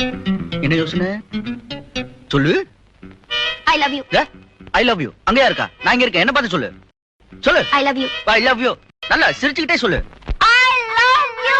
என்ன யோசனை? சொல்லு. I love you I love you அங்கயா இருக்கா? நான் இங்க இருக்கேன். என்ன பார்த்து சொல்லு. சொல்லு. I love you I love you நல்லா சிரிச்சுக்கிட்டே சொல்லு. ஐ லவ் யூ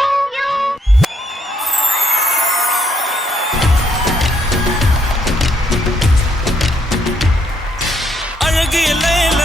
அழகு எல்லையில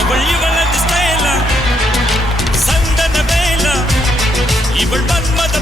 அவள் இவளது ஸ்டைல சந்தன வேல இவள் மன்மத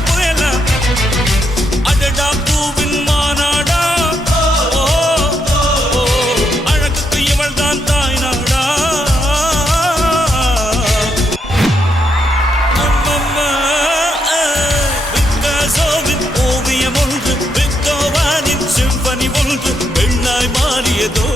மாறியதோ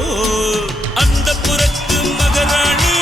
அந்த புறத்து மகராணி.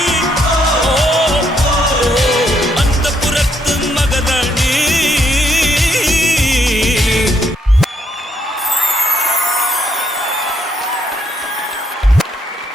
ஓ, ஓ, அந்த புறத்து மகராணி.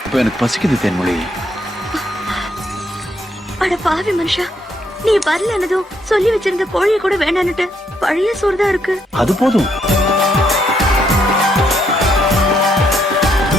இப்போ எனக்கு பசிக்குது தேன்மொழி அட பாவி மனுஷா நீ வரலனதும் சொல்லி வச்சிருந்த கோழியை கூட வேண்டான்னுட்டு பழைய சோறு தான் இருக்கு. அது போதும்.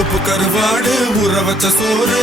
உப்பு கருவாடு ஊற வச்ச சோறு.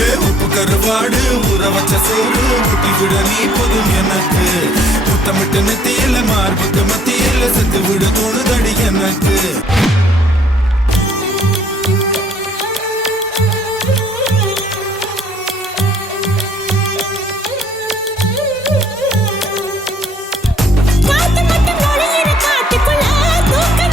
ஏ உப்பு கருவாடு ஊற வச்ச சோறு. ஊட்டி விட நீ போதும் எனக்கு. முத்தமிட்டு நெத்தியில் மார்புக்கு மத்தியில் செத்து விட தோணுதடி எனக்கு.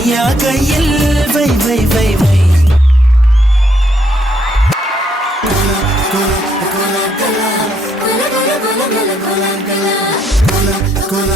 அழகையும் ஐயா கையில் வை வை வை வை. குல,